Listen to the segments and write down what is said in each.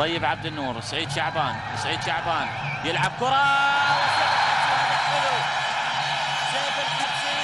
طيب عبد النور سعيد شعبان سعيد شعبان يلعب كرة. سيف الحبسي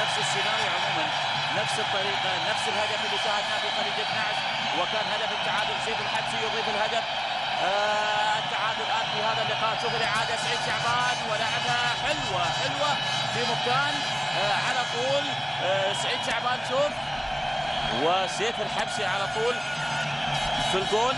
نفس السيناريو عموما نفس الطريقة نفس الهدف اللي شاهدناه في خليج 12 وكان هدف التعادل. سيف الحبسي يضيف الهدف. آه التعادل الآن في هذا اللقاء. شوف الإعادة سعيد شعبان ولعبها حلوة حلوة في مكان آه على طول. آه سعيد شعبان شوف. وسيف الحبسي على طول في الجول.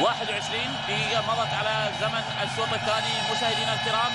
21 دقيقة مضت على زمن الشوط الثاني مشاهدينا الكرام.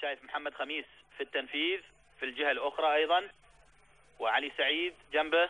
شايف محمد خميس في التنفيذ في الجهة الأخرى أيضا. وعلي سعيد جنبه.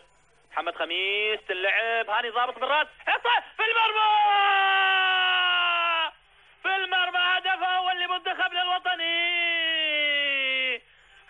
محمد خميس اللعب. هاني ضابط بالرأس. في المرمى! في المرمى هدف أول لمنتخبنا الوطني!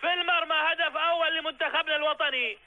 في المرمى هدف أول لمنتخبنا الوطني!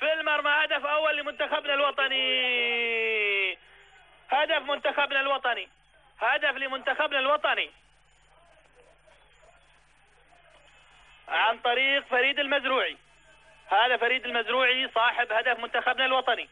في المرمى هدف أول لمنتخبنا الوطني! هدف منتخبنا الوطني. هدف لمنتخبنا الوطني. عن طريق فريد المزروعي. هذا فريد المزروعي صاحب هدف منتخبنا الوطني.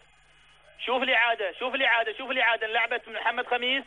شوف الإعادة شوف الإعادة شوف الإعادة. لعبة محمد خميس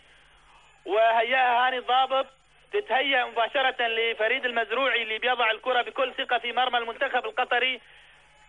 وهياها هاني الضابط. تتهيأ مباشرة لفريد المزروعي اللي بيضع الكرة بكل ثقة في مرمى المنتخب القطري.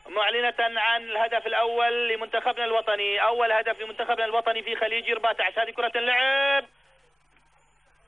معلنة عن الهدف الأول لمنتخبنا الوطني أول هدف لمنتخبنا الوطني في خليج 14 هذه كرة اللعب.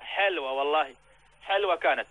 حلوة والله. حلوة كانت.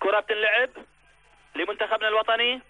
كرة اللعب لمنتخبنا الوطني.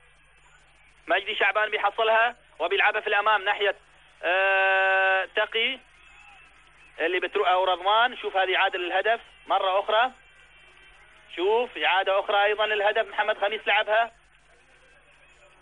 مجدي شعبان بيحصلها وبيلعبها في الأمام ناحية آه تقي اللي بتروح أو رضوان. شوف هذه إعادة للهدف مرة أخرى. شوف إعادة أخرى أيضا للهدف. محمد خميس لعبها.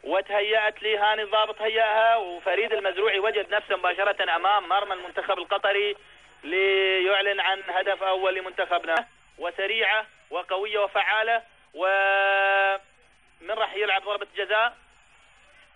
وتهيأت لي هاني الضابط هيأها وفريد المزروعي وجد نفسه مباشرة أمام مرمى المنتخب القطري ليعلن عن هدف أول لمنتخبنا. وسريعة وقوية وفعالة. ومن راح يلعب ضربة جزاء؟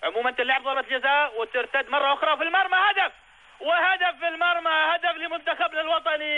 عموما تلعب ضربة جزاء وترتد مرة أخرى في المرمى. هدف! وهدف في المرمى. هدف لمنتخبنا الوطني!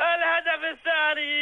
الهدف الثاني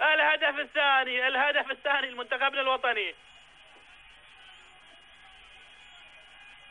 الهدف الثاني الهدف الثاني لمنتخبنا الوطني.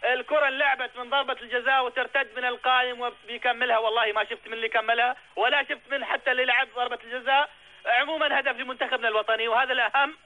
الكرة لعبت من ضربة الجزاء وترتد من القائم وبيكملها. والله ما شفت من اللي كملها ولا شفت من حتى اللي لعب ضربة الجزاء. عموما هدف لمنتخبنا الوطني وهذا الأهم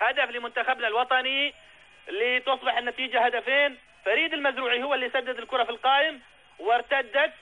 هدف لمنتخبنا الوطني لتصبح النتيجة هدفين. فريد المزروعي هو اللي سدد الكرة في القائم وارتدت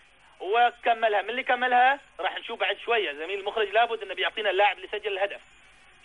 وكملها. من اللي كملها راح نشوف بعد شوية. زميل المخرج لابد انه بيعطينا اللاعب اللي سجل الهدف.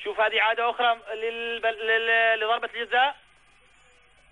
شوف هذه عادة أخرى لل... لل... لضربة الجزاء.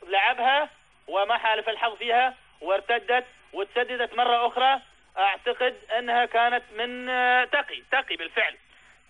لعبها وما حالف الحظ فيها وارتدت وتسددت مرة أخرى. أعتقد أنها كانت من تقي تقي بالفعل.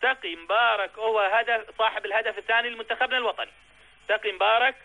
تقي مبارك هو هدف صاحب الهدف الثاني لمنتخبنا الوطني. تقي مبارك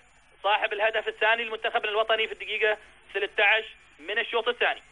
صاحب الهدف الثاني لمنتخبنا الوطني في الدقيقة 13 من الشوط الثاني.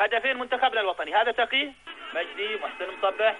هدفين منتخبنا الوطني هذا تقي مجدي محسن مصبح.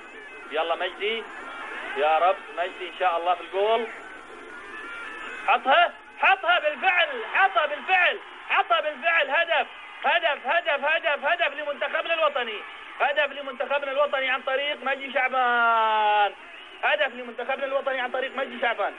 يلا مجدي. يا رب مجدي إن شاء الله في الجول. حطها حطها بالفعل حطها بالفعل حطها بالفعل. هدف هدف هدف هدف هدف لمنتخبنا الوطني هدف لمنتخبنا الوطني عن طريق مجدي شعبان. هدف لمنتخبنا الوطني عن طريق مجدي شعبان.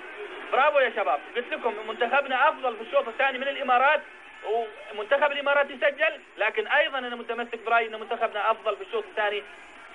برافو يا شباب. قلت لكم منتخبنا أفضل في الشوط الثاني من الإمارات. ومنتخب الإمارات يسجل لكن أيضا أنا متمسك برأيي ان منتخبنا أفضل في الشوط الثاني.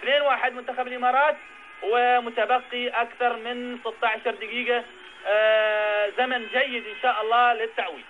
2 1 منتخب الإمارات ومتبقي أكثر من 16 دقيقة آه زمن جيد إن شاء الله للتعويض.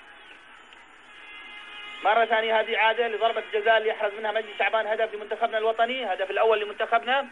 مرة ثانية هذه عادة لضربة الجزاء اللي يحرز منها مجدي شعبان هدف لمنتخبنا الوطني هدف الأول لمنتخبنا.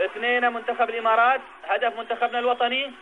اثنين منتخب الإمارات هدف منتخبنا الوطني.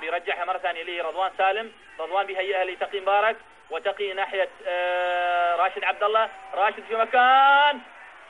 بيرجعها مرة ثانية لرضوان سالم رضوان بيهيئها لتقي مبارك وتقي ناحية آه راشد عبد الله راشد في مكان.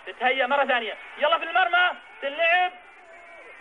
تتهيأ مرة ثانية. يلا في المرمى. تلعب.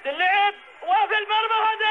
تلعب. وفي المرمى هدف!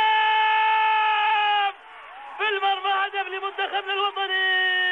في المرمى هدف لمنتخبنا الوطني!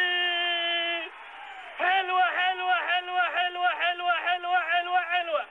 حلوة حلوة حلوة حلوة حلوة حلوة حلوة حلوة.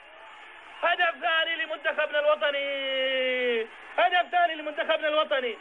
هدف ثاني لمنتخبنا الوطني. هدف ثاني لمنتخبنا الوطني.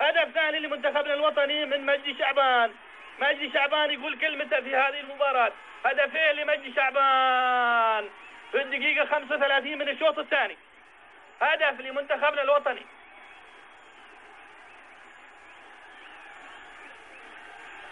هدف ثاني لمنتخبنا الوطني من مجدي شعبان. مجدي شعبان يقول كلمته في هذه المباراة. هدفين لمجدي شعبان. في الدقيقة 35 من الشوط الثاني. هدف لمنتخبنا الوطني.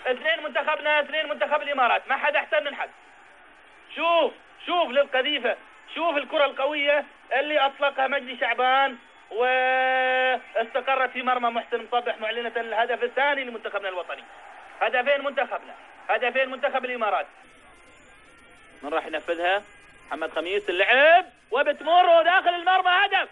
اثنين منتخبنا اثنين منتخب الإمارات. ما حد أحسن من حد. شوف شوف للقذيفة. شوف الكرة القوية اللي أطلقها مجدي شعبان واستقرت في مرمى محسن مصبح معلنة الهدف الثاني لمنتخبنا الوطني. هدفين منتخبنا؟ هدفين منتخب الإمارات؟ من راح ينفذها؟ محمد خميس اللعب وبتمر داخل المرمى هدف!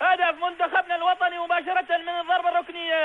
هدف منتخبنا الوطني مباشرة من الضربة الركنية!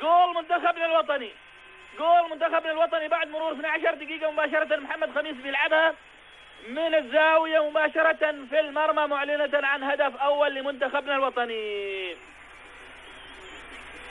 جول منتخبنا الوطني! جول منتخبنا الوطني بعد مرور 12 دقيقة مباشرة محمد خميس بيلعبها من الزاوية مباشرة في المرمى معلنة عن هدف أول لمنتخبنا الوطني!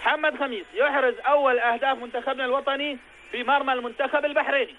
محمد خميس يحرز أول أهداف منتخبنا الوطني في مرمى المنتخب البحريني.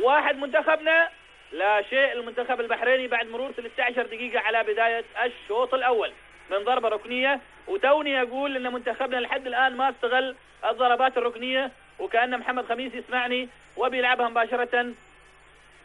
واحد منتخبنا لا شيء المنتخب البحريني بعد مرور 13 دقيقة على بداية الشوط الأول. من ضربة ركنية وتوني أقول أن منتخبنا لحد الآن ما استغل الضربات الركنية وكأن محمد خميس يسمعني وبيلعبها مباشرة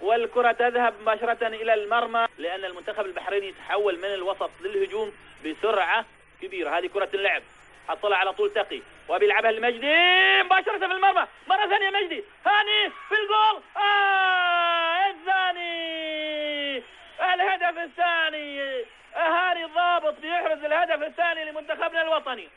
والكرة تذهب مباشرة إلى المرمى لأن المنتخب البحريني تحول من الوسط للهجوم بسرعة. كبيرة. هذه كرة اللعب. حصلها على طول تقي. وبيلعبها لمجدي مباشرة في المرمى. مرة ثانية مجدي. هاني في الجول. آه الثاني. الهدف الثاني. هاني الضابط بيحرز الهدف الثاني لمنتخبنا الوطني.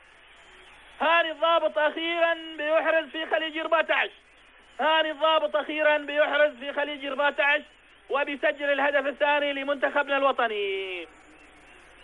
هاني الضابط أخيرا بيحرز في خليج 14 هاني الضابط أخيرا بيحرز في خليج 14 وبيسجل الهدف الثاني لمنتخبنا الوطني.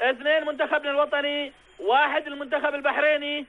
اثنين منتخبنا الوطني. واحد المنتخب البحريني.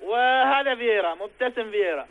وهذا فييرا مبتسم فييرا.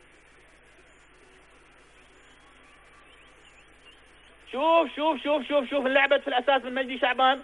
شوف شوف شوف شوف شوف اللعبة في الأساس من مجدي شعبان.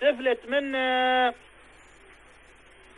تفلت من آه،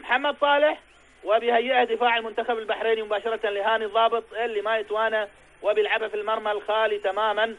محمد صالح وبيهيئها دفاع المنتخب البحريني مباشرة لهاني الضابط اللي ما يتوانى وبيلعبها في المرمى الخالي تماما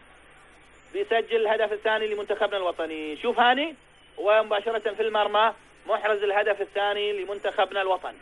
بيسجل الهدف الثاني لمنتخبنا الوطني. شوف هاني ومباشرة في المرمى محرز الهدف الثاني لمنتخبنا الوطني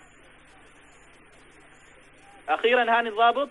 أخيرا هاني الضابط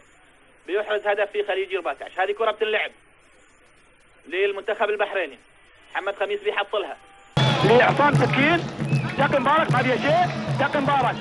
بيحرز هدف في خليج 14 هذه كرة بتنلعب للمنتخب البحريني. محمد خميس بيحصلها. لعصام سكين دق مبارك ما شيء دق مبارك.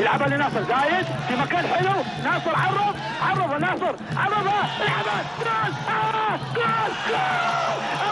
يلعبها لناصر زايد. في مكان حلو. ناصر عرف عرف ناصر. عرفها العبها جول آه جول جول.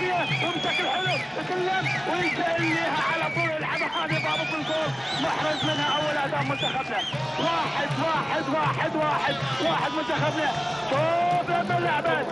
فيها ومسك الحلو سلم ويسليها على طول يلعبها هذه ضابط الجول محرز منها أول أداء منتخبنا. واحد واحد واحد واحد واحد منتخبنا. شوف لما لعبت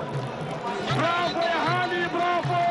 برافو يا هاني برافو!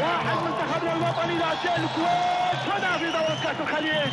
واحد منتخبنا الوطني لا الكويت هنا في دورة كأس الخليج.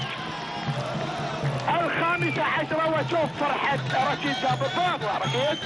الخامسة عشرة وشوف فرحة رشيد جابر يا رشيد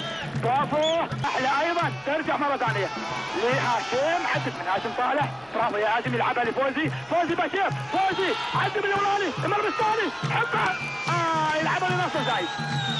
برافو أحلى أيضا. ترجع مرة ثانية. لهاشم عدت من هاشم صالح. برافو يا هاشم يلعبها لفوزي. فوزي بشير. فوزي عدي من المرمى الثاني. حبها آه يلعبها لناصر زايد.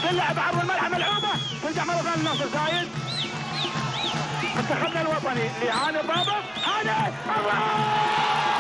تلعب عرض الملعب ملعوبة. ترجع مرة ثانية لناصر زايد. منتخبنا الوطني لهاني بابا هاني. الله!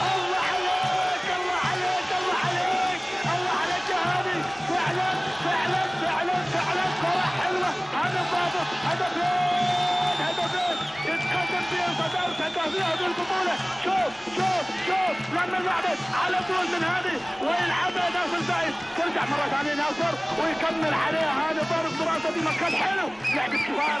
في هذه البطولة شوف شوف شوف. لما لعبت على طول من هذه ويلعبها ناصر زايد ترجع مرة ثانية ناصر ويكمل عليها هذه ضرب براسه بمكان حلو. لعبة كبار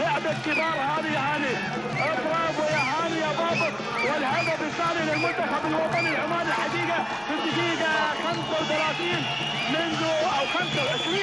لعبة كبار هذه هاني برافو يا هاني يا ضابط والهدف الثاني للمنتخب الوطني العماني الحقيقة في الدقيقة 35 منذ أو 25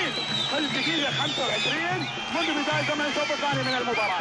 في الدقيقة 25 منذ بداية زمن الشوط الثاني من المباراة.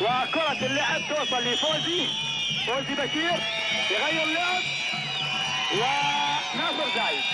وكرة اللعب توصل لفوزي. فوزي بشير يغير اللعب. وناصر زايد.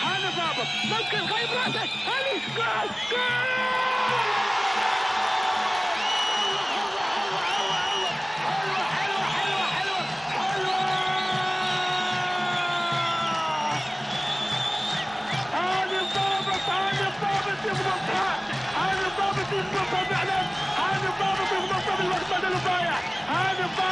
هاني ضابط. ممكن غيب راسه. هاني جول جول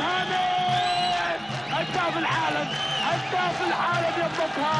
هاني هداف العالم هداف العالم يضبطها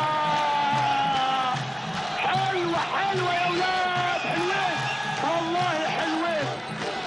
حلوة حلوة يا أولاد حلوين والله حلوين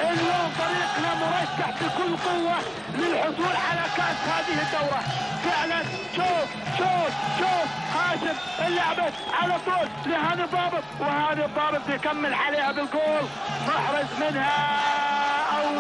اليوم فريقنا مرشح بكل قوة للحصول على كأس هذه الدورة. فعلا شوف شوف شوف هاشم اللعبة على طول لهاني الضابط وهاني الضابط بيكمل عليها بالجول محرز منها!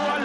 أول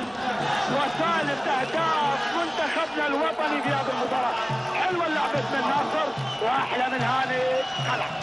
وثالث أهداف منتخبنا الوطني في هذه المباراة. حلوة اللعبة من ناصر وأحلى من هاني خلاص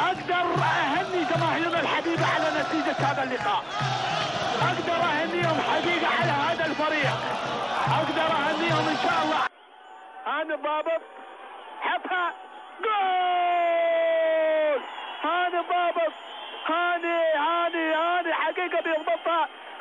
أقدر أهني جماهيرنا الحبيبة على نتيجة هذا اللقاء. أقدر أهنيهم حقيقة على هذا الفريق. أقدر أهنيهم إن شاء الله. هاني الضابط حطها جول! هاني الضابط هاني!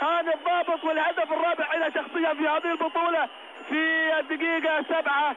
هاني الضابط والهدف الرابع إلى شخصيا في هذه البطولة في الدقيقة سبعة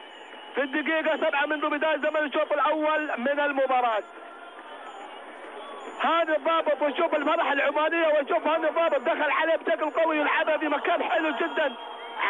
في الدقيقة سبعة منذ بداية زمن الشوط الأول من المباراة. هذا الضابط وشوف الفرح العمانية وشوف هذا الضابط دخل عليه بشكل قوي يلعبها في مكان حلو جدا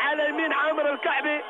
على يمين عامر الكعبي.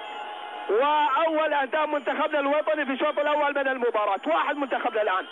وأول أهداف منتخبنا الوطني في الشوط الأول من المباراة. واحد منتخبنا الآن.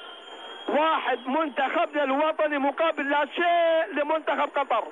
واحد منتخبنا الوطني مقابل لا شيء لمنتخب قطر.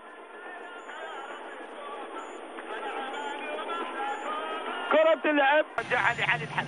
كرة اللعب. جاء علي علي الحسن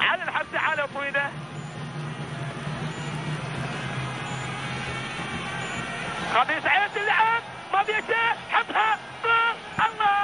علي الحسن تعال يا خميس عيد اللعب. ما بيشيل حبها. الله.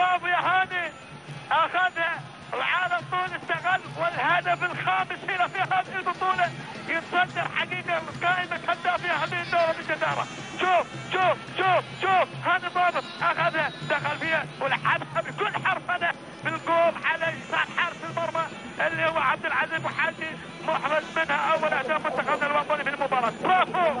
والهدف الخامس هنا في هذه البطولة. يتصدر حقيقة قائمة هدافي هذه الدورة بالجدارة. شوف شوف شوف شوف. هذا ضابط اخذها دخل فيها ولعبها بكل حرفنة. بالجول على يسار حارس المرمى اللي هو عبد العزيز وحاجي محرز منها أول أهداف منتخبنا الوطني في المباراة. برافو!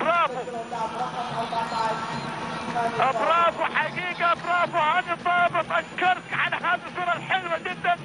برافو! برافو حقيقة برافو. هذا الضابط أشكرك على هذه الصورة الحلوة جدا.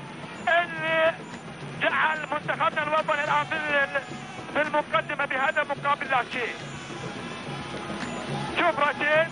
جعل منتخبنا الوطني الان في المقدمة بهدف مقابل لا شيء. شوف رشيد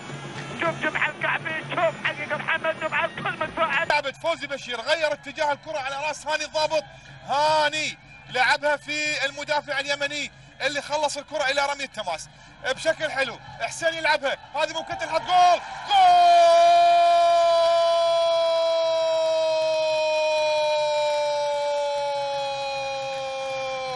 شوف جمع الكعبي شوف حقيقة محمد جمع الكل مدفوع لعبة فوزي بشير غير اتجاه الكرة على رأس هاني الضابط. هاني لعبها في المدافع اليمني اللي خلص الكرة إلى رمي التماس. بشكل حلو حسين يلعبها. هذه ممكن جول! جول!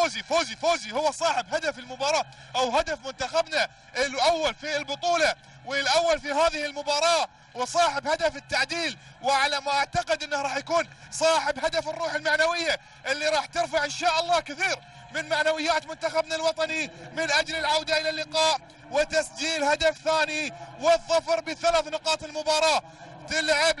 فوزي فوزي فوزي. هو صاحب هدف المباراة أو هدف منتخبنا الأول في البطولة والأول في هذه المباراة وصاحب هدف التعديل. وعلى ما أعتقد أنه راح يكون صاحب هدف الروح المعنوية اللي راح ترفع إن شاء الله كثير من معنويات منتخبنا الوطني من أجل العودة إلى اللقاء وتسجيل هدف ثاني والظفر بثلاث نقاط المباراة تلعب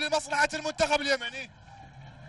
لمصلحة المنتخب اليمني.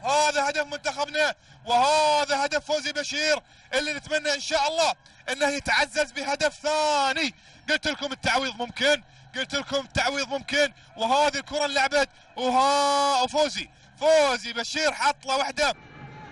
هذا هدف منتخبنا وهذا هدف فوزي بشير. اللي نتمنى إن شاء الله إنه يتعزز بهدف ثاني. قلت لكم التعويض ممكن قلت لكم التعويض ممكن وهذه الكرة لعبت وها وفوزي فوزي بشير حط له واحدة.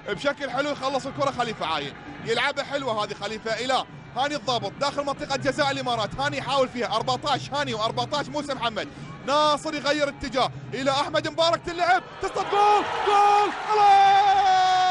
بشكل حلو يخلص الكرة خليفة عاين. يلعبها حلوة هذه خليفة إلى هاني الضابط داخل منطقة جزاء الإمارات. هاني يحاول فيها. 14 هاني و14 موسى محمد. ناصر يغير اتجاه إلى أحمد مبارك تلعب. تصطد جول! جول! الله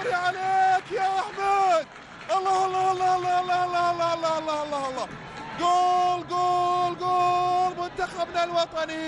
امري عليك يا احمد الله الله الله الله الله الله الله الله الله الله جول جول جول لمنتخبنا الوطني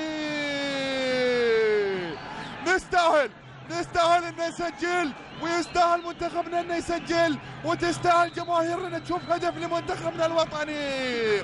نستاهل نستاهل ان نسجل ويستاهل منتخبنا انه يسجل وتستاهل جماهيرنا تشوف هدف لمنتخبنا الوطني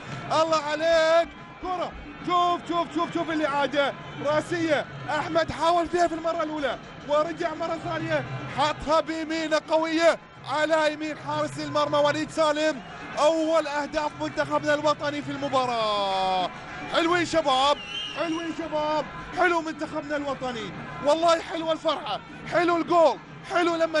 الله عليك كرة شوف شوف شوف شوف الإعادة. راسية. أحمد حاول فيها في المرة الأولى ورجع مرة ثانية. حطها بيمينه قوية. على يمين حارس المرمى وليد سالم. أول أهداف منتخبنا الوطني في المباراة. حلوين شباب حلوين شباب. حلو منتخبنا الوطني. والله حلوة الفرحة. حلو الجول. حلو لما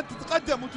تتقدم.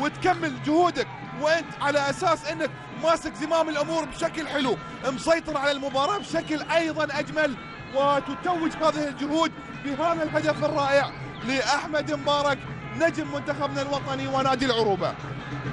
وتكمل جهودك. وأنت على أساس إنك ماسك زمام الأمور بشكل حلو مسيطر على المباراة بشكل أيضا أجمل وتتوج هذه الجهود بهذا الهدف الرائع لأحمد مبارك نجم منتخبنا الوطني ونادي العروبة.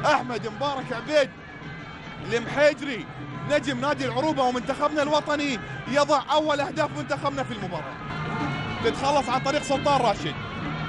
أحمد مبارك عبيد المحيجري نجم نادي العروبة ومنتخبنا الوطني يضع أول أهداف منتخبنا في المباراة. تتخلص عن طريق سلطان راشد.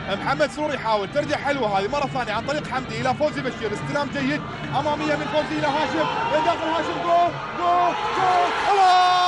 محمد سرور يحاول ترجع حلوة هذه مرة ثانية عن طريق حمدي إلى فوزي بشير استلام جيد أمامية من فوزي إلى هاشم داخل هاشم جول جول جول الله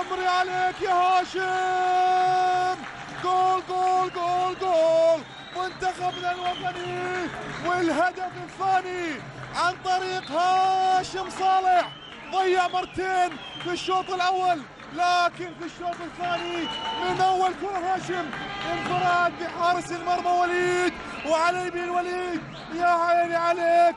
أمري عليك يا هاشم! جول جول جول جول! منتخبنا الوطني والهدف الثاني عن طريق هاشم صالح ضيع مرتين في الشوط الأول. لكن في الشوط الثاني من أول كرة هاشم انفراد بحارس المرمى وليد وعلى يمين وليد يا عيني عليك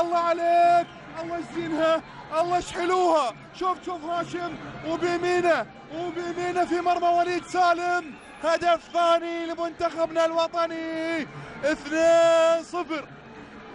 الله عليك. الله يزينها الله يشحلوها. شوف شوف هاشم وبيمينه وبيمينه في مرمى وليد سالم. هدف ثاني لمنتخبنا الوطني. اثنين صفر.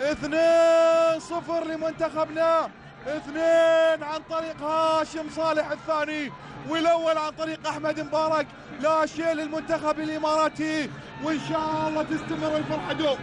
اثنين صفر لمنتخبنا. اثنين عن طريق هاشم صالح الثاني والأول عن طريق أحمد مبارك. لا شيء للمنتخب الإماراتي وإن شاء الله تستمر الفرحة. دوم.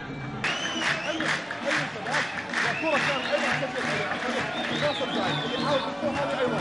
كرة كانت أيضا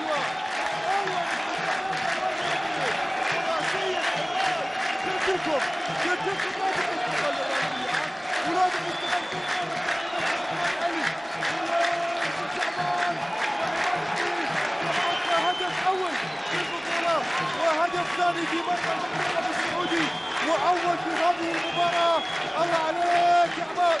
وهدف ثاني في مرمى المنتخب السعودي وأول في هذه المباراة الله عليك يا عماد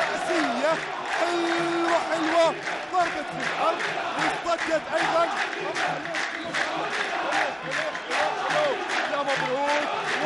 رأسية حلوة حلوة ضربت في الأرض واصطدت أيضا يا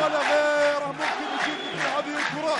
ولا غيره ممكن مثل هذه الكرة.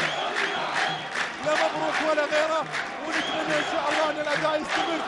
لا مبروك ولا غيره. ونتمنى إن شاء الله إن الأداء يستمر.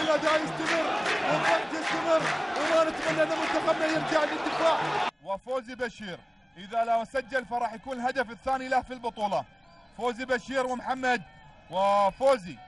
الأداء يستمر. والضغط يستمر. وما نتمنى أن منتخبنا يرجع للدفاع. وفوزي بشير. إذا لو سجل فراح يكون الهدف الثاني له في البطولة. فوزي بشير ومحمد. وفوزي.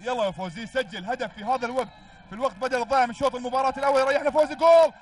يلا يا فوزي سجل هدف في هذا الوقت. في الوقت بدل الضائع من شوط المباراة الأول يريحنا فوزي جول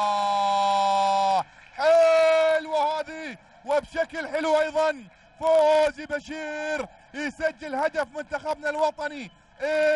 الله! حلوة هذه وبشكل حلو أيضا فوزي بشير يسجل هدف منتخبنا الوطني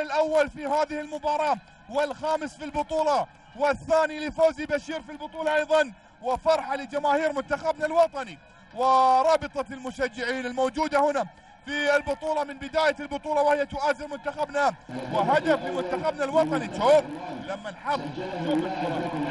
الأول في هذه المباراة والخامس في البطولة والثاني لفوزي بشير في البطولة أيضا وفرحة لجماهير منتخبنا الوطني ورابطة المشجعين الموجودة هنا. في البطولة من بداية البطولة وهي تؤازر منتخبنا وهدف لمنتخبنا الوطني. شوف لما نحط شوف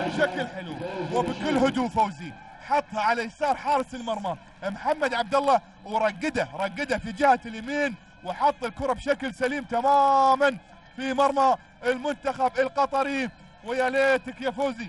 بشكل حلو وبكل هدوء فوزي. حطها على يسار حارس المرمى محمد عبد الله ورقده رقده في جهة اليمين وحط الكرة بشكل سليم تماما في مرمى المنتخب القطري. ويا ليتك يا فوزي.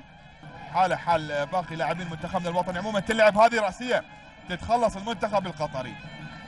حالة حال باقي لاعبين منتخبنا الوطني. عموما تلعب هذه رأسية تتخلص المنتخب القطري.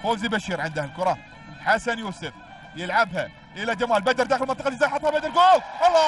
فوزي بشير عنده الكرة. حسن يوسف يلعبها إلى جمال. بدر داخل المنطقة الجزاء. حطها بدر. جول! الله!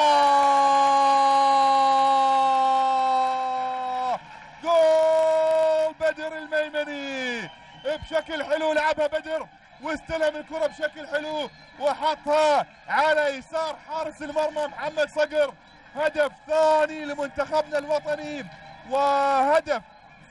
جول! بدر الميمني بشكل حلو لعبها بدر. واستلم الكرة بشكل حلو وحطها على يسار حارس المرمى محمد صقر. هدف ثاني لمنتخبنا الوطني. وهدف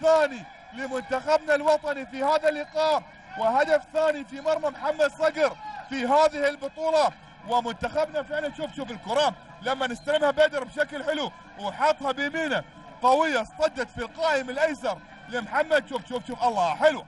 ثاني لمنتخبنا الوطني في هذا اللقاء. وهدف ثاني في مرمى محمد صقر في هذه البطولة. ومنتخبنا فعلا شوف شوف الكرة لما نستلمها بدر بشكل حلو وحطها بيمينه قوية اصطدت في القائم الأيسر لمحمد. شوف شوف شوف الله حلو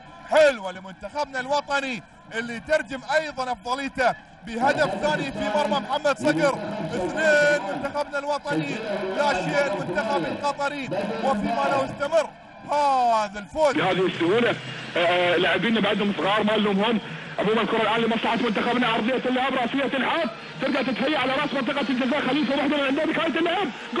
حلوة لمنتخبنا الوطني اللي ترجم أيضا أفضليته بهدف ثاني في مرمى محمد صقر. اثنين منتخبنا الوطني لا شيء المنتخب القطري وفيما لو استمر. هذا الفوز. بهذه السهوله آه، آه، لاعبينا بعدهم صغار ما لهم هم. عموما الكره الآن لمصلحة منتخبنا عرضية اللعب رأسية الحاط ترجع تتهيأ على رأس منطقة الجزاء. خليفة واحدة من عندنا بكايه اللعب. جو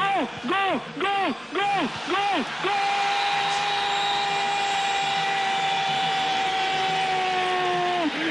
جو جو جو جو جو.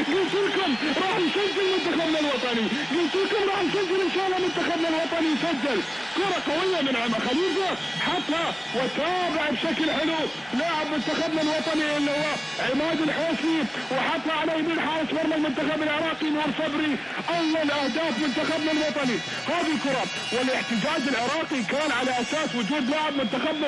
قلت لكم راح يسجل منتخبنا الوطني. قلت لكم راح يسجل إن شاء الله منتخبنا الوطني يسجل. كرة قوية من عمر خليفة. حطها وتابع بشكل حلو. لاعب منتخبنا الوطني اللي هو عماد الحوسي وحطها على يمين حارس مرمى المنتخب العراقي نور صبري. أول أهداف منتخبنا الوطني هذه الكرة والاحتجاج العراقي كان على أساس وجود لاعب منتخبنا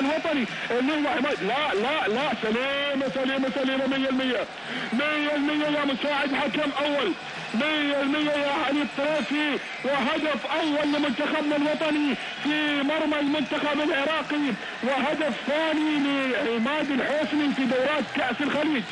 الوطني اللي هو عماد. لا لا لا سليمة سليمة سليمة 100% 100% يا مساعد حكم أول. 100% يا علي الطريفي وهدف أول لمنتخبنا الوطني في مرمى المنتخب العراقي وهدف ثاني لعماد الحسني في دورات كأس الخليج.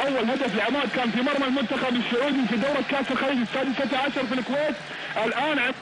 أول هدف لعماد كان في مرمى المنتخب السعودي في دورة كأس الخليج السادسة عشر في الكويت. الآن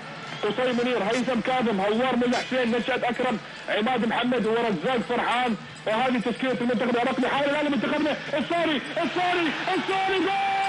قصي منير هيثم كاظم هوار ملا حسين نشاد أكرم عماد محمد ورزاق فرحان. وهذه تشكيلة المنتخب العراقي حاول الان منتخبنا الثاني الثاني الثاني جول!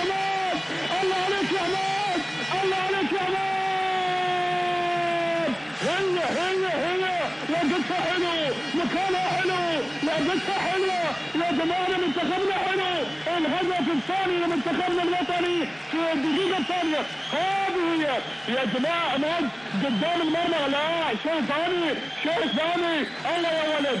لقيتها حلوة يا جماعة منتخبنا حلو. الهدف الثاني لمنتخبنا الوطني في الدقيقة الثانية. هذه هي يا جماعة عماد قدام المرمى. لا شيء ثاني شيء ثاني الله يا ولد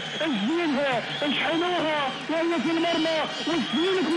إيش حلوها وهي في المرمى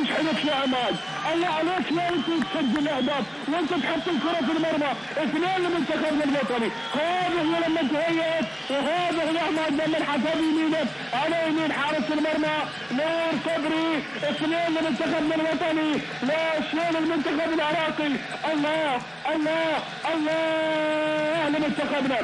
مش حلوك يا عماد الله عليك يا انت تسجل أهداف؟ وأنت تحط الكرة في المرمى. اثنين لمنتخبنا الوطني. هذا هو لما تهيأت وهذا هو عماد لما حسب يمينه على يمين حارس المرمى نور صبري اثنين لمنتخبنا الوطني. لا شيء للمنتخب العراقي. الله الله الله لمنتخبنا.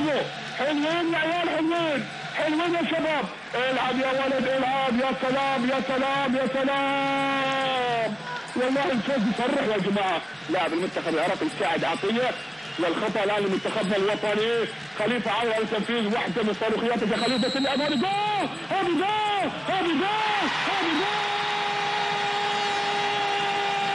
برافو حلوين يا عيال حلوين حلوين يا شباب. العب يا ولد العب. يا سلام يا سلام يا سلام. والله الفوز يفرح يا جماعة. لاعب المنتخب العراقي مساعد عطية. والخطا الآن لمنتخبنا الوطني. خليفة عاود على تنفيذ واحدة من صاروخياته يا خليفة تلعب هذه جول هذه جول هذه جول هذه جول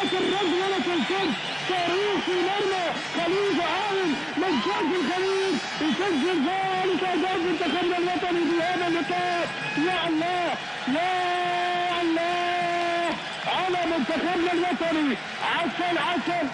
لا ترد ولا تنسد صاروخ في المرمى خليفة عاون مجاز الخليج يسجل ذلك اهداف منتخبنا الوطني في هذا اللقاء. يا الله يا الله على منتخبنا الوطني. عسل عسل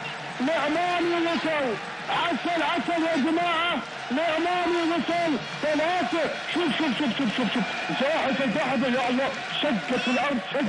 نعمان ووصل عسل عسل يا جماعة نعمان ووصل ثلاثة شوف شوف شوف شوف شوف شوف. زاحف زاحف يا الله شقت الأرض شق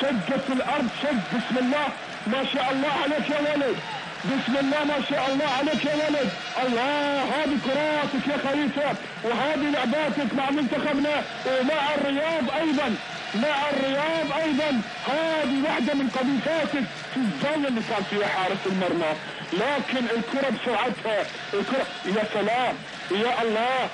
شقت الأرض شق. بسم الله. ما شاء الله عليك يا ولد. بسم الله ما شاء الله عليك يا ولد. الله هذه كراتك يا خليفة وهذه لعباتك مع منتخبنا ومع الرياض أيضا. مع الرياض أيضا. هذه واحدة من قذيفاتك في الزاوية اللي كان فيها حارس المرمى. لكن الكرة بسرعتها. الكرة يا سلام. يا الله.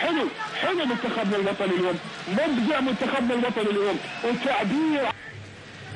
حلو. حلو منتخبنا الوطني اليوم. مبدع منتخبنا الوطني اليوم. وتعبير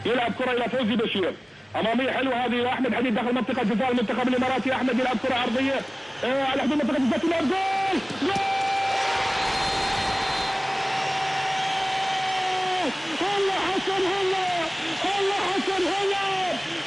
يلعب كرة إلى فوزي بشير. أمامية حلوة هذه أحمد حديد داخل منطقة جزاء المنتخب الإماراتي أحمد يلعب كرة عرضية. آه على حدود منطقة جزاء جول! جول! الله حسن هلا الله حسن هلا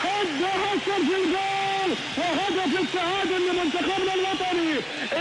هدى حسن في الجول! وهدف التعادل لمنتخبنا الوطني.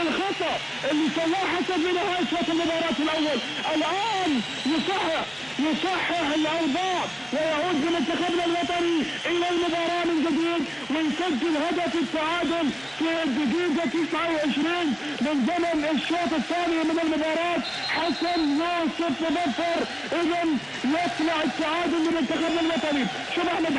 الخطأ اللي سواه حسن في نهاية شوط المباراة الأول. الآن يصحح يصحح الأوضاع ويعود بمنتخبنا الوطني إلى المباراة من جديد ويسجل هدف التعادل في الدقيقة 29 من زمن الشوط الثاني من المباراة. حسن يوسف مظفر اذا يطلع التعادل لمنتخبنا الوطني. شوف احمد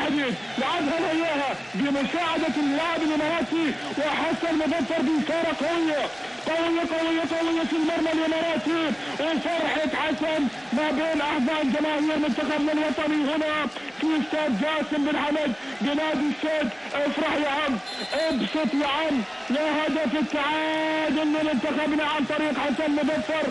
حديد لعبها إياها بمساعدة اللاعب الإماراتي وحسن مظفر بإثارة قوية. قوية قوية قوية في المرمى الاماراتي وفرحة حسن ما بين احضان جماهير منتخبنا الوطني هنا في استاد جاسم بن حمد بنادي السد افرح يا عم ابسط يا عم يا هدف التعادل لمنتخبنا عن طريق حسن مظفر.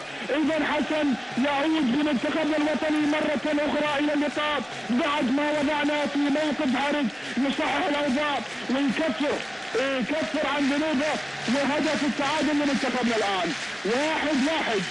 اذا حسن يعود بمنتخبنا الوطني مرة أخرى إلى اللقاء بعد ما وضعنا في موقف حرج يصحح الأوضاع ويكفر. يكفر عن ذنوبه وهدف التعادل لمنتخبنا الآن. واحد واحد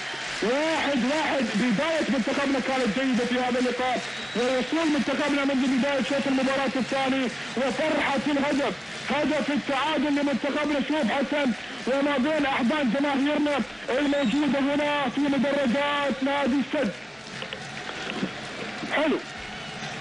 واحد واحد بداية منتخبنا كانت جيدة في هذا اللقاء ووصول منتخبنا منذ بداية شوط المباراة الثاني وفرحة الهدف. هدف التعادل لمنتخبنا شوف حسن وما بين احضان جماهيرنا الموجودة هنا في مدرجات نادي السد. حلو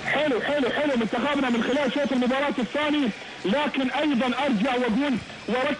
حلو حلو حلو منتخبنا من خلال شوط المباراة الثاني. لكن أيضا ارجع واقول ورك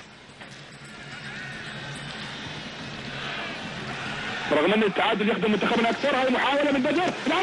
رغم ان التعادل يخدم منتخبنا أكثر هاي محاوله من بدر لا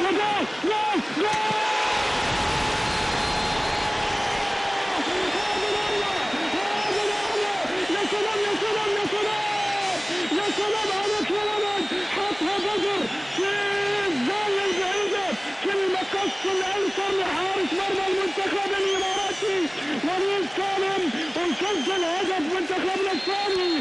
جول جول جول كلمه قص الأنصر لحارس مرمى المنتخب اليماني الاماراتي وليد سالم وسجل هدف منتخبنا الثاني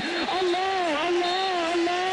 الله الله الله!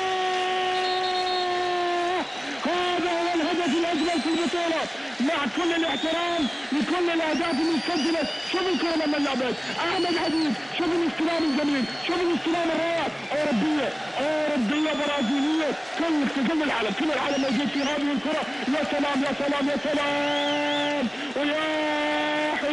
هذا هو الهدف الاجمل في البطولة. مع كل الاحترام لكل الأهداف اللي سجلت شوف الكرة لما لعبت أحمد حديد شوف الاستلام الجميل شوف الاستلام الرائع اوروبيه اوروبيه برازيلية. كل كل العالم كل العالم موجود في هذه الكرة. يا سلام يا سلام يا سلام! ويا!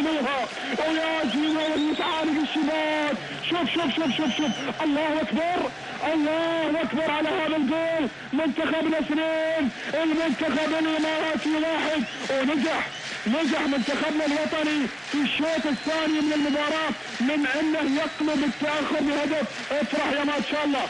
حلوها ويا جينا يتعالج الشباك شوف شوف شوف شوف شوف. الله أكبر. الله أكبر على هذا الجول. منتخبنا اثنين. المنتخب الإماراتي واحد. ونجح. نجح منتخبنا الوطني في الشوط الثاني من المباراة. من انه يقلب التأخر بهدف. افرح يا ما شاء الله.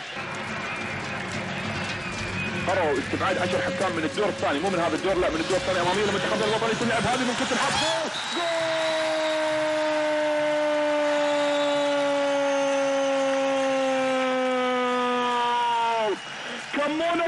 قرروا استبعاد عشر حكام من الدور الثاني. مو من هذا الدور لا من الدور الثاني أمامية لمنتخبنا الوطني. تلعب هذه ممكن تلعب جول جول!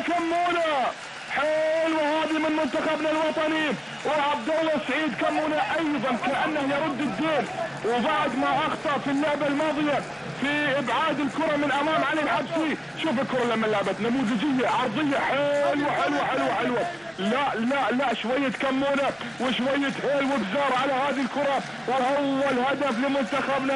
كمونا حلوة هذه من منتخبنا الوطني. وعبد الله سعيد كمونا أيضا كأنه يرد الدين. وبعد ما أخطأ في اللعبة الماضية في إبعاد الكرة من أمام علي الحبسي شوف الكرة لما لعبت. نموذجية عرضية حلوة حلوة حلوة حلوة. لا لا لا شوية كمونه وشوية هيل وبزار على هذه الكرة. وهو الهدف لمنتخبنا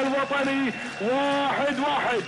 الوطني. واحد واحد.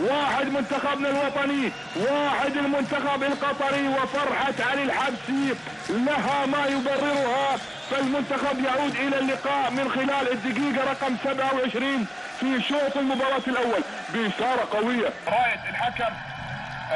واحد منتخبنا الوطني واحد المنتخب القطري وفرحة علي الحبسي لها ما يبررها فالمنتخب يعود إلى اللقاء من خلال الدقيقة رقم 27 في شوط المباراة الأول بإشارة قوية. رايد الحكم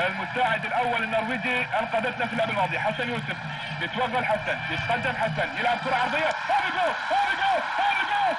المساعد الأول النرويجي انقذتنا في اللعب الماضي حسن يوسف يتوغل حسن يتقدم حسن يلعب كرة عرضية هذا جول هذا جول هذا جول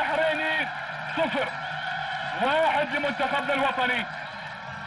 البحريني صفر. واحد لمنتخبنا الوطني.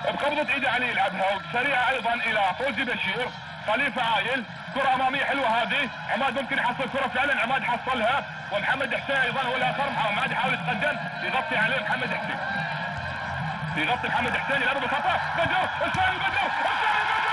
بقبضة ايده علي يلعبها وسريعة أيضا إلى فوزي بشير. خليفة عايل. كرة امامية حلوة هذه. عماد ممكن يحصل كرة فعلا. عماد حصلها. ومحمد حسين أيضا. هو الآخر عماد يحاول يتقدم يغطي عليه محمد حسين. يغطي محمد حسين. يلعب الثاني بدر الثاني بدر الثاني بدر الثاني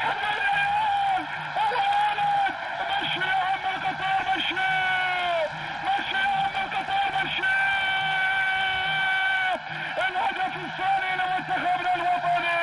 حمد العيال الولد مشي يا عم القطار مشي مشي يا عم القطار مشي الهدف الثاني لمنتخبنا الوطني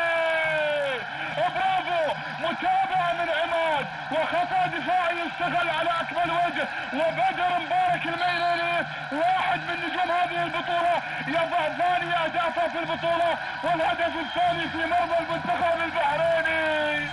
برافو متابعة من عماد وخطأ دفاعي يستغل على أكمل وجه وبدر مبارك الميلاني واحد من نجوم هذه البطولة يضع ثاني أهدافه في البطولة والهدف الثاني في مرمى المنتخب البحريني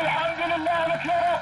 الحمد لله لك يا رب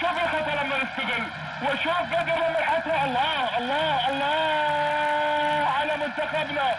شوف الخطأ لما نستغل وشوف بدر لما يحطها الله الله الله على منتخبنا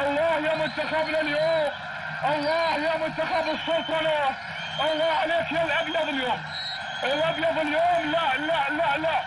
الله يا منتخبنا اليوم الله يا منتخب السلطنة الله عليك يا الابيض اليوم الابيض اليوم لا لا لا لا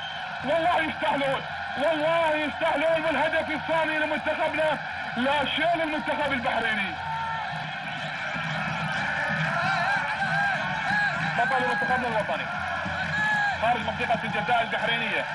والله يستاهلون والله يستاهلون بالهدف الثاني لمنتخبنا لا شيء للمنتخب البحريني خطأ لمنتخبنا الوطني. خارج منطقة الجزاء البحرينية.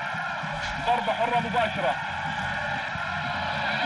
ضربة حرة مباشرة.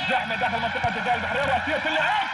زحمة داخل منطقة الجزاء البحرينية. رأسية اللعب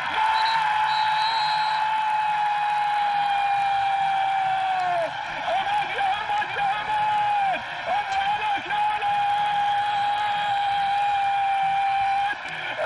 عماد يا عماد يا عماد الله عليك يا ولد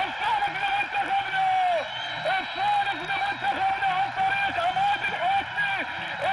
الثالث لمنتخبنا الثالث لمنتخبنا عن طريق عماد الحسني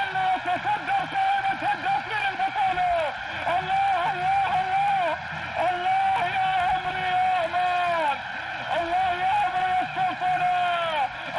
اللي يتصدر قائمة هدافين البطولة الله الله الله الله يا عمري يا عماد الله يا عمري يا السلطنة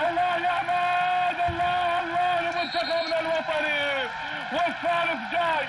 الله يا عماد الله الله لمنتخبنا الوطني والثالث جاي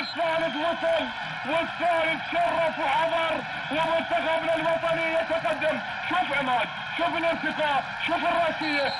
الثالث وصل والثالث شرف وحضر ومنتخبنا الوطني يتقدم شوف عماد شوف الارتقاء شوف الراسية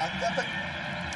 اعتقد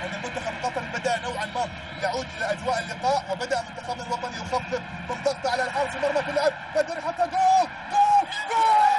ان المنتخب القطري بدا نوعا ما يعود إلى اجواء اللقاء وبدا منتخبنا الوطني يخفف من ضغطه على الحارس المرمى في اللعب بدر يحطها جول جول جول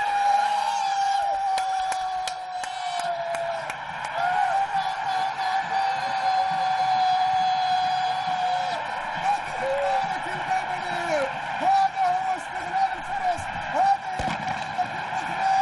مبروك الميمني هذا هو استغلال الفرص هذه الحقيقة المثلى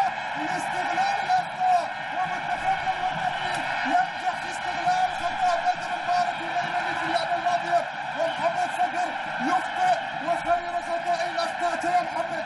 لاستغلال الأخطاء ومنتخبنا الوطني ينجح في استغلال خطأ بدر مبارك الميمني في اللعبة الماضية ومحمد صقر يخطئ وخير خطأين أخطأته يا محمد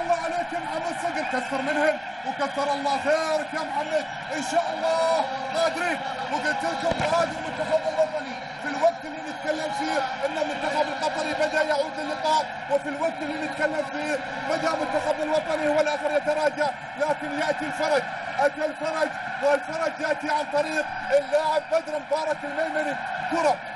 الله عليك يا محمد صقر كثر منهم وكثر الله خيرك يا محمد. إن شاء الله قادرين وقلت لكم هذا المنتخب الوطني. في الوقت اللي نتكلم فيه إن المنتخب القطري بدأ يعود للقاء وفي الوقت اللي نتكلم فيه بدأ منتخبنا الوطني هو الآخر يتراجع. لكن يأتي الفرج. أتى الفرج والفرج يأتي عن طريق اللاعب بدر مبارك الميمني. كرة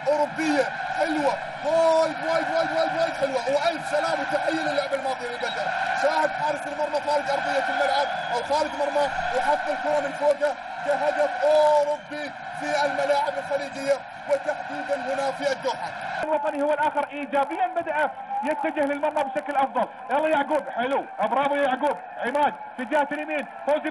أوروبية حلوة. وايد وايد وايد وايد وايد حلوة. وألف سلام وتحية للعب الماضي لبدر شاهد حارس المرمى خارج أرضية الملعب أو خارج مرمى وحط الكرة من فوقه. كهدف أوروبي في الملاعب الخليجية وتحديدا هنا في الدوحة. الوطني هو الآخر ايجابيا بدا يتجه للمرمى بشكل أفضل. يلا يعقوب. حلو. برافو يعقوب. عماد في جهة اليمين. فوزي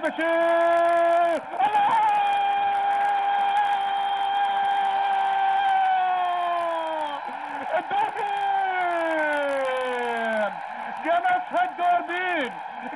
بشير. الله الدوربين قمصها الدوربين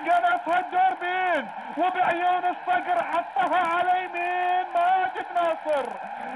قمصها الدوربين وبعيون الصقر حطها على يمين ماجد ناصر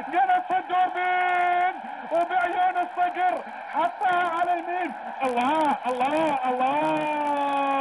قمصها الدوربين وبعيون الصقر حطها على يمين الله الله الله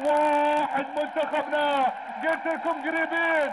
واحد منتخبنا قلت لكم قريبين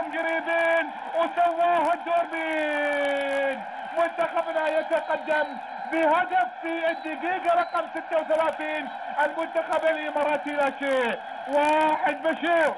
لكم قريبين وسواها الدوربين. منتخبنا يتقدم بهدف في الدقيقة رقم 36 المنتخب الإماراتي لا شيء واحد بشير.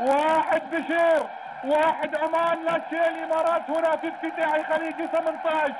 واحد بشير. واحد عمان لا شيء الإمارات هنا في افتتاح خليجي 18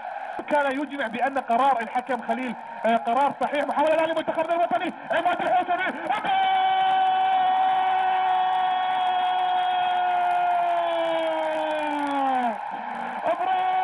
كان يجمع بأن قرار الحكم خليل آه، قرار صحيح. محاولة الآن لمنتخبنا الوطني. عماد الحوسني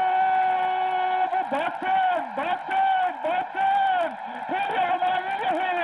برافو باسم باسم باسم هي عمانية هي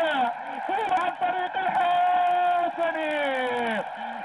هي عن طريق الحوسني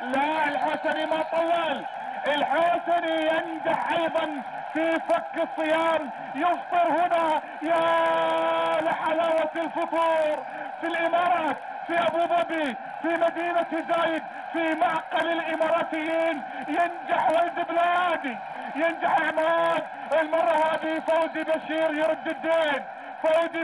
لا الحوسني ما طول الحوسني ينجح أيضا في فك الصيام يفطر هنا يا لحلاوة الفطور في الإمارات في أبو ظبي في مدينة زايد في معقل الإماراتيين. ينجح ولد بلادي ينجح عماد. المرة هذه فوزي بشير يرد الدين فوزي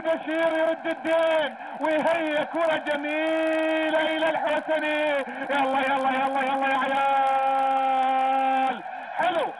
بشير يرد الدين. ويهيئ كرة جميلة إلى الحسني يلا يلا يلا يلا يا عيال. حلو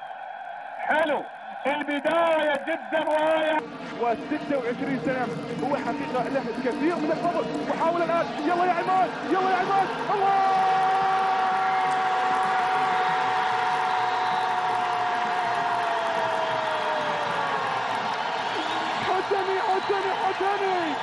حلو. البداية جدا رائعة و26 سنة هو حقيقة له كثير من الفضل. وحاول الآن. يلا يا عماد يلا يا عماد. الله حسني حسني حسني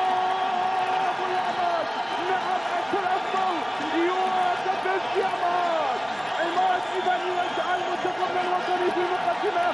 برافو يا عماد نعم انت الافضل يوسف يا عماد عماد اذا يجعل منتخبنا الوطني في المقدمه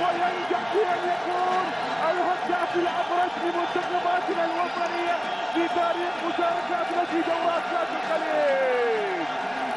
وينجح في ان يكون الهداف الابرز لمنتخباتنا الوطنيه في تاريخ مشاركاتنا في دورات كاس الخليج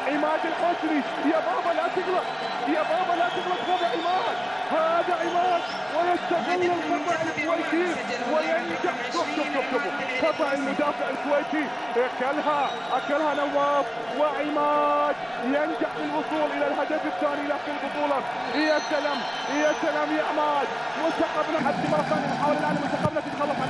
عماد الحسني يا بابا لا تغلط يا بابا لا تغلط هذا عماد هذا عماد ويستغل الخطا الكويتي وينجح شوف شوف شوف شوف خطا المدافع الكويتي أكلها. أكلها نواف وعماد. ينجح الوصول إلى الهدف الثاني له في البطولة يا سلام يا سلام يا عماد. منتخبنا حتى مره ثانية نحاول الان منتخبنا تتخلص عن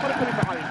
طريق علي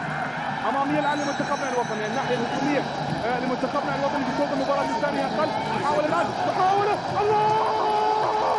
اماميه الان لمنتخبنا الوطني الناحية الهجومية آه، لمنتخبنا الوطني في شوط المباراة الثانية. أقل محاوله الآن. محاوله الله!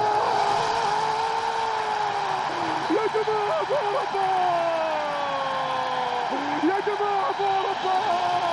يا جماعة اوروبا يا جماعة اوروبا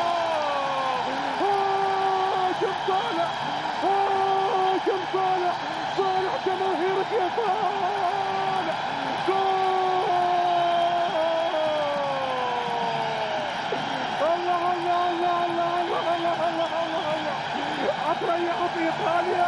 أتريحوا في إيطاليا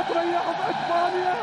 أتريحوا في إسبانيا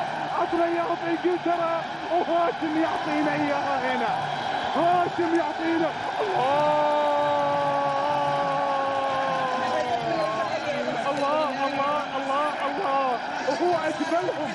أتريحوا في إنجلترا. وهاشم يعطينا إياها هنا. هاشم يعطينا. الله الله الله الله. الله وهو أجملهم.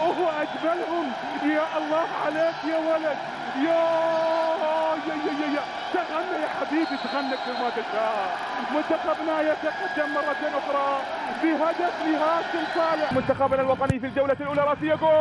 وهو أجملهم. يا الله عليك يا ولد. يا يا يا, يا. تغنى يا حبيبي تغنى كما تشاء. منتخبنا يتقدم مرة أخرى بهدف لهاشم صالح. منتخبنا الوطني في الجولة الأولى راسية جول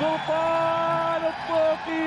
سلطان الطوقي.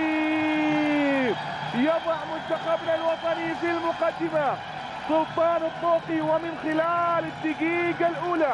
يضع منتخبنا الوطني في المقدمة. سلطان الطوقي ومن خلال الدقيقة الأولى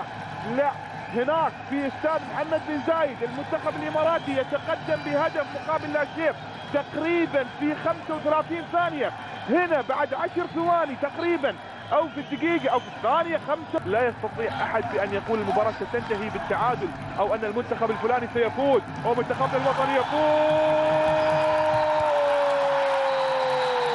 لا هناك في استاد محمد بن زايد المنتخب الإماراتي يتقدم بهدف مقابل لا شيء تقريبا في 35 ثانية. هنا بعد 10 ثواني تقريبا أو في الدقيقة أو في الثانية خمسة. لا يستطيع أحد بان يقول المباراة ستنتهي بالتعادل أو أن المنتخب الفلاني سيفوز أو منتخبنا الوطني يفوز.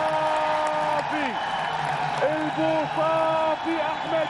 البوصافي! البوصافي! احمد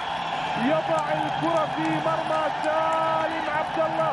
يضع الكرة في مرمى سالم عبد الله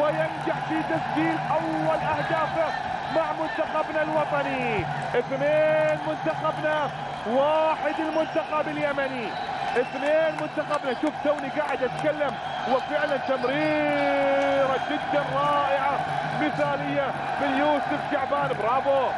وينجح في تسجيل أول أهدافه مع منتخبنا الوطني. اثنين منتخبنا واحد المنتخب اليمني. اثنين منتخبنا. شوف توني قاعد اتكلم وفعلا تمريرة جدا رائعة مثالية من يوسف شعبان. برافو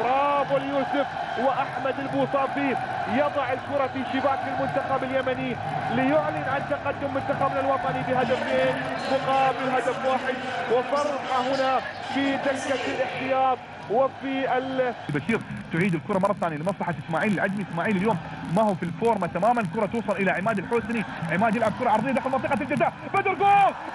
برافو ليوسف. وأحمد البوصافي يضع الكرة في شباك المنتخب اليمني ليعلن عن تقدم منتخبنا الوطني بهدفين مقابل هدف واحد. وفرحة هنا في دكة الاحتياط وفي ال بشير تعيد الكرة مرة ثانية لمصلحة إسماعيل العجمي إسماعيل اليوم ما هو في الفورمة تماما. الكرة توصل إلى عماد الحوسني عماد يلعب كرة عرضية داخل منطقة الجزاء. بدر جول!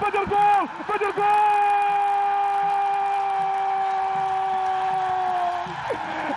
بدر جول! بدر جول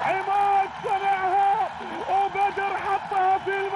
عماد صنعها وبدر حطها في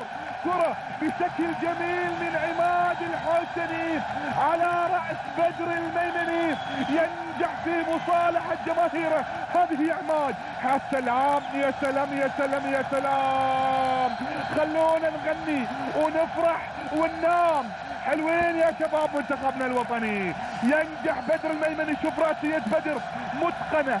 كرة بشكل جميل من عماد الحسني على رأس بدر الميمني ينجح في مصالحة جماهيره هذه عماد يا سلام يا سلام يا سلام يا سلام. خلونا نغني ونفرح وننام. حلوين يا شباب منتخبنا الوطني. ينجح بدر الميمني شوف راسية بدر متقنة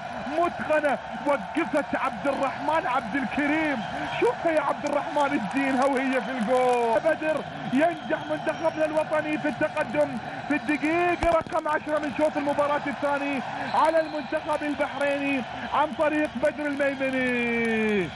متقنة. وقفت عبد الرحمن عبد الكريم. شوفها يا عبد الرحمن الزينها وهي في الجول. بدر ينجح منتخبنا الوطني في التقدم. في الدقيقة رقم عشرة من شوط المباراة الثاني على المنتخب البحريني عن طريق بدر الميمني.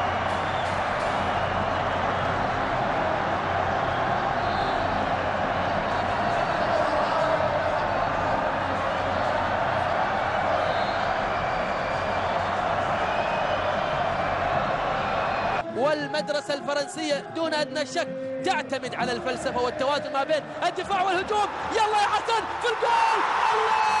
والمدرسة الفرنسية دون أدنى شك تعتمد على الفلسفة والتوازن ما بين الدفاع والهجوم. يلا يا حسن في الجول! الله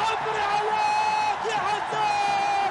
عبري عليك يا حسن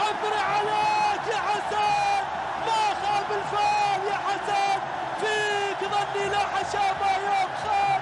عبري عليك يا حسن ما خاب الفال يا حسن فيك ظني لا حشامة يوم خاب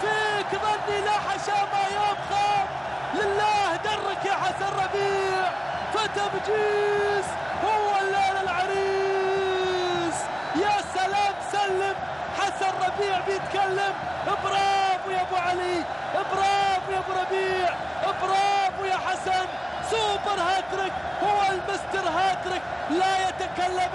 فيك ظني لا حشامة يوم خاب لله درك يا حسن ربيع فتى بجيس هو الليل العريس يا سلام سلم حسن ربيع بيتكلم برافو يا ابو علي برافو يا ابو ربيع برافو يا حسن سوبر هاتريك هو المستر هاتريك لا يتكلم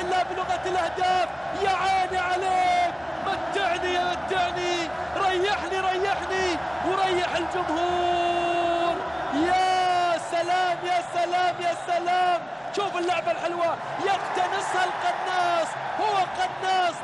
الا بلغه الاهداف يا عيني عليك متعني يا متعني ريحني ريحني وريح الجمهور يا سلام يا سلام يا سلام شوف اللعبة الحلوة يقتنصها القناص هو قناص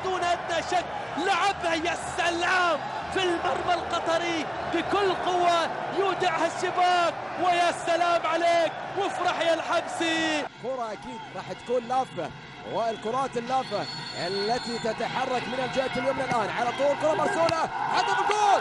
شك لعبها يا سلام في المرمى القطري بكل قوة يودعها الشباك ويا سلام عليك وافرح يا الحبسي. كرة أكيد راح تكون لافة والكرات اللافة التي تتحرك من الجهة اليمنى الآن. على طول كرة مرسولة هدف الجول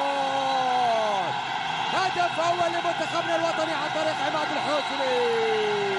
جول! هدف أول لمنتخبنا الوطني عن طريق عماد الحسني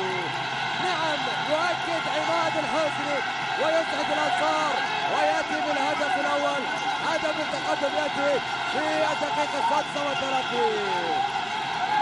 يؤكد عماد الحسني ويسعد الأنصار ويأتي بالهدف الأول. هدف التقدم يأتي في السادسة والثلاثين.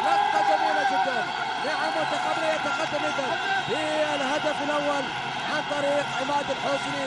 لقطة جميلة جدا. نعم منتخبنا يتقدم إذا في الهدف الأول عن طريق عماد الحسني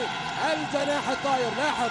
الجناح الطاير لاحظ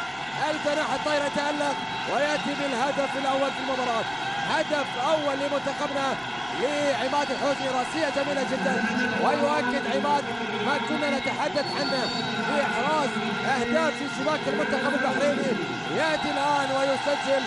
الجناح الطاير يتألق ويأتي بالهدف الأول في المباراة. هدف أول لمنتخبنا لعماد الحسني راسية جميلة جدا. ويؤكد عماد ما كنا نتحدث عنه في إحراز أهداف في شباك المنتخب البحريني. يأتي الآن ويسجل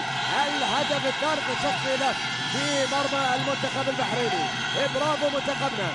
الهدف الثالث الشخصي له في مرمى المنتخب البحريني. برافو منتخبنا.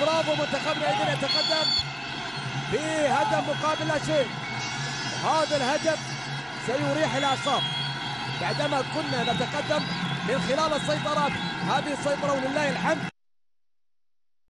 برافو منتخبنا. إذن يتقدم بهدف مقابل لا شيء هذا الهدف سيريح الأعصاب. بعدما كنا نتقدم من خلال السيطرات هذه السيطرة ولله الحمد.